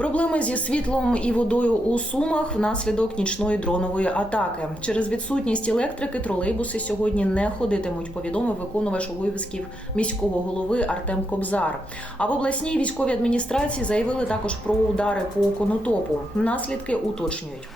Проблеми зі світлом і водою у Сумах внаслідок нічної дронової атаки. Через відсутність електрики тролейбуси сьогодні не ходитимуть. Повідомив виконувач обов'язків міського голови Артем Кобзар. А в обласній військовій адміністрації заявили також про удари по конотопу. Наслідки уточнюють.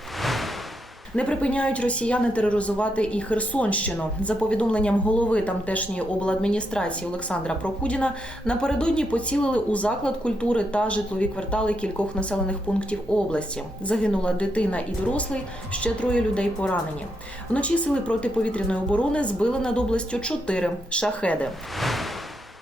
Не припиняють росіяни тероризувати і Херсонщину. За повідомленням голови тамтешньої обладміністрації Олександра Прокудіна, напередодні поцілили у заклад культури та житлові квартали кількох населених пунктів області. Загинула дитина і дорослий, ще троє людей поранені. Вночі сили протиповітряної оборони збили над областю чотири шахеди.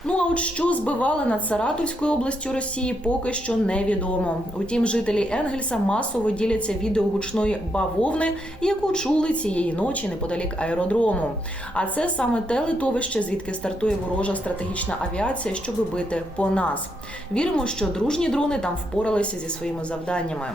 Ну а от що збивали над Саратовською областю Росії, поки що невідомо. Утім, жителі Енгельса масово діляться відео гучної бавовни, яку чули цієї ночі неподалік аеродрому. А це саме те литовище, звідки стартує ворожа стратегічна авіація, щоб бити по нас. Віримо, що дружні дрони там впоралися зі своїми завданнями.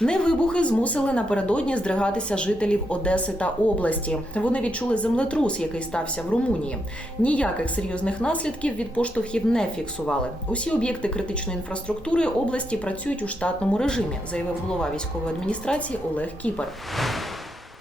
Не вибухи змусили напередодні здригатися жителів Одеси та області. Вони відчули землетрус, який стався в Румунії. Ніяких серйозних наслідків від поштовхів не фіксували. Усі об'єкти критичної інфраструктури області працюють у штатному режимі, заявив голова військової адміністрації Олег Кіпер.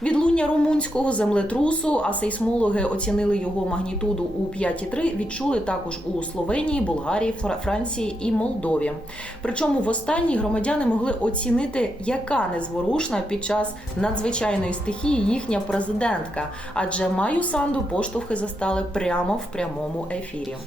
Відлуння румунського землетрусу, а сейсмологи оцінили його магнітуду у 5,3, відчули також у Словенії, Болгарії, Франції і Молдові. Причому в останній громадяни могли оцінити, яка незворушна під час надзвичайної стихії їхня президентка. Адже Маю Санду поштовхи застали прямо в прямому ефірі.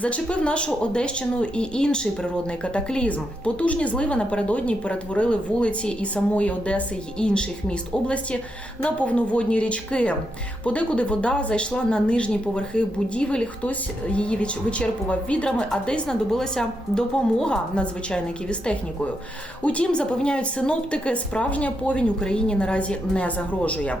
Зачепив нашу Одещину і інший природний катаклізм. Потужні зливи напередодні перетворили вулиці і самої Одеси й інших міст області на повноводні річки. Подекуди вода зайшла на нижні поверхи будівель. Хтось її вичерпував відрами, а десь знадобилася допомога надзвичайників із технікою. Утім, запевняють синоптики, справжня повінь Україні наразі не загрожує.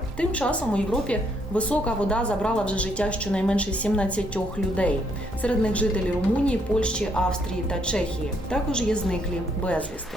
Тим часом у Європі висока вода забрала вже життя щонайменше 17 людей. Серед них жителі Румунії, Польщі, Австрії та Чехії. Також є зниклі безвісти.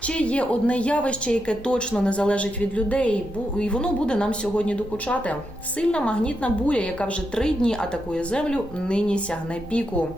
Ще є одне явище, яке точно не залежить від людей, і воно буде нам сьогодні докучати. Сильна магнітна буря, яка вже три дні атакує землю, нині сягне піку.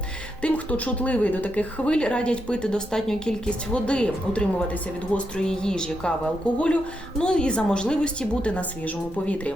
Тим, хто чутливий до таких хвиль, радять пити достатню кількість води, утримуватися від гострої їжі, кави, алкоголю, ну і за можливості бути на свіжому повітрі.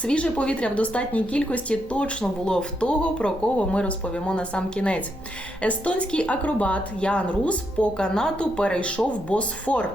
Свіже повітря в достатній кількості точно було в того, про кого ми розповімо на сам кінець. Естонський акробат Ян Рус по канату перейшов Босфор.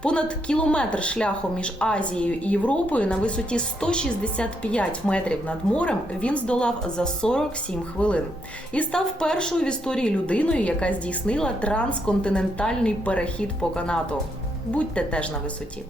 Понад кілометр шляху між Азією і Європою на висоті 165 метрів над морем він здолав за 47 хвилин і став першою в історії людиною, яка здійснила трансконтинентальний перехід по канату. Будьте теж на висоті.